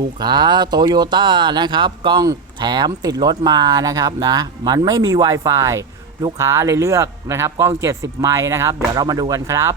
ลูกค้าโตโยต้านะครับ กล้องแถมติดรถมานะครับนะมันไม่มี Wi-Fi ลูกค้าเลยเลือกนะครับ กล้อง 70 ไมล์นะครับ เดี๋ยวเรามาดูกันครับ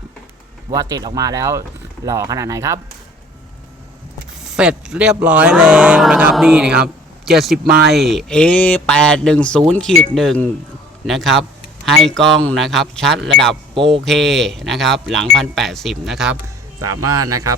ว่าติดออกมาแล้วหล่อขนาดไหนครับ เสร็จเรียบร้อยแล้วนะครับนี่นะครับ 70 ไมล์ A 8 1 0 ขีด1นะครับ ให้กล้องนะครับ ชัดระดับ 4K นะครับ หลัง 1080 นะครับ สามารถนะครับ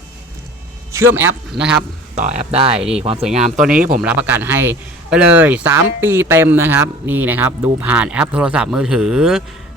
เชื่อมแอปนะครับ ต่อแอปได้นี่ความสวยงามตัวนี้ผมรับประกันให้ไปเลย 3 ปีเต็มนะครับ นี่นะครับดูผ่านแอปโทรศัพท์มือถือ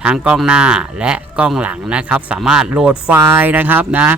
ทั้งกล้องหน้าและกล้องหลังนะครับ สามารถโหลดไฟล์นะครับนะ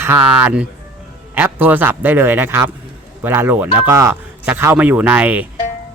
ผ่านแอปโทรศัพท์ได้เลยนะครับ เวลาโหลดแล้วก็จะเข้ามาอยู่ใน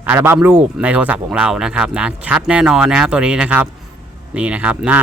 อัลบั้มรูปในโทรศัพท์ของเรานะครับนะชัดแน่นอนนะครับตัวนี้นะครับ นี่นะครับหน้า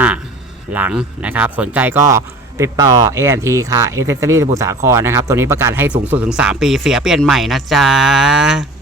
หลังนะครับ สนใจก็ ติดต่อ ANT ค่ะ a อเซอรี่สมุทรสาครนะครับ ตัวนี้ประกันให้สูงสุดถึง 3 ปีเสียเปลี่ยนใหม่นะจ๊ะ